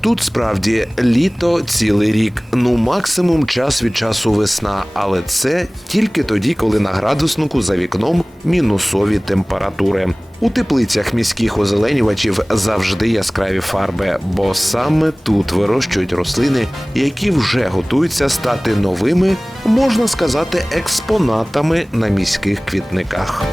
Тут справді літо цілий рік, ну максимум час від часу весна, але це тільки тоді, коли на градуснику за вікном мінусові температури. У теплицях міських озеленювачів завжди яскраві фарби, бо саме тут вирощують рослини, які вже готуються стати новими, можна сказати, експонатами на міських квітниках.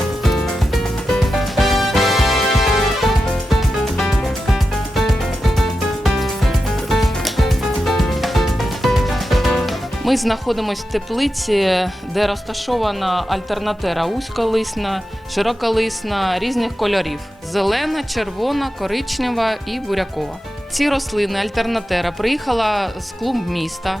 Ми знаходимося в теплиці, де розташована альтернатера узьколисна, широколисна, різних кольорів: зелена, червона, коричнева і бурякова. Ці рослини альтернатера приїхала з клумб міста.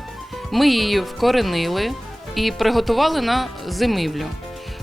Ми її вкоренили і приготували на зимівлю.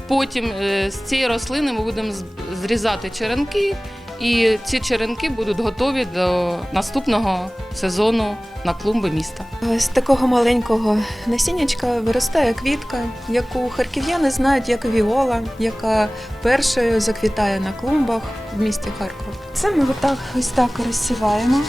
Потім е, з цієї рослини ми будемо зрізати черенки, і ці черенки будуть готові до наступного сезону на клумби міста. З такого маленького насіннячка виростає квітка, яку харків'яни знають як віола, яка першою заквітає на клумбах в місті Харків. Це ми отак, ось так розсіваємо.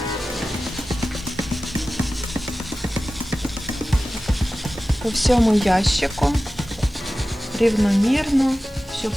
По всьому ящику рівномірно, щоб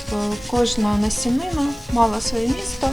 кожна насінина мала своє місто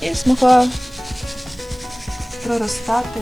і змогла проростати.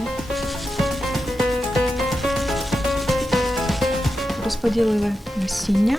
розподілили насіння.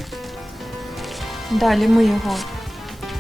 Далі ми його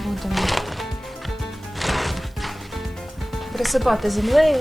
будемо присипати землею.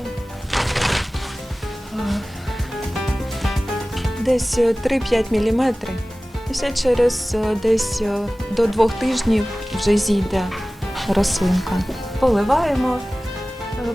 Десь е, 3-5 мм. І все через е, десь е, до двох тижнів вже зійде рослинка. Поливаємо,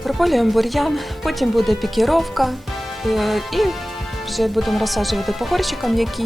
прополюємо бур'ян, потім буде пікіровка е, і вже будемо розсаджувати по горщикам, які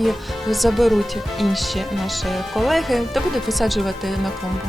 заберуть інші наші колеги, та будуть висаджувати на клумбу.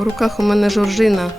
В руках у мене жоржина,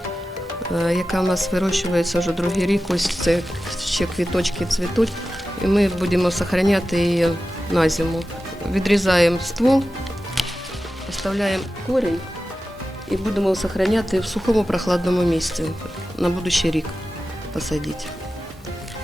е, яка у нас вирощується вже другий рік. Ось це ще квіточки цвітуть. І ми будемо зберігати її на зиму. Відрізаємо ствол, поставляємо корінь і будемо зберігати в сухому прохладному місці на будущий рік посадити.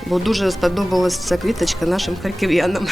Бо дуже сподобалась ця квіточка нашим харків'янам.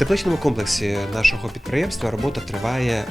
Тепличному комплексі нашого підприємства робота триває е,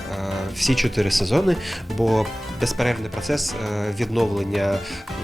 всі чотири сезони, бо безперервний процес е, відновлення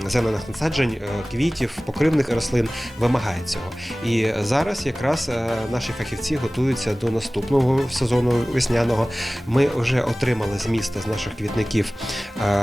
зелених насаджень, е, квітів, покривних рослин вимагає цього. І зараз якраз наші фахівці готуються до наступного сезону весняного. Ми вже отримали з міста з наших квітників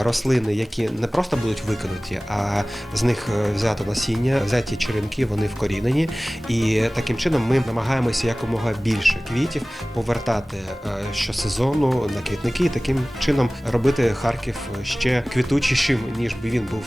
рослини, які не просто будуть викинуті, а з них взято насіння, взяті черенки, вони вкорінені. І таким чином ми намагаємося якомога більше квітів повертати е, щосезону на квітники, і таким чином робити Харків ще квітучішим, ніж би він був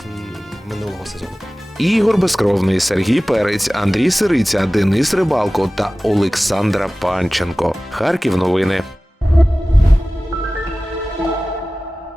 минулого сезону. Ігор Безкровний, Сергій Перець, Андрій Сириця, Денис Рибалко та Олександра Панченко. Харків новини.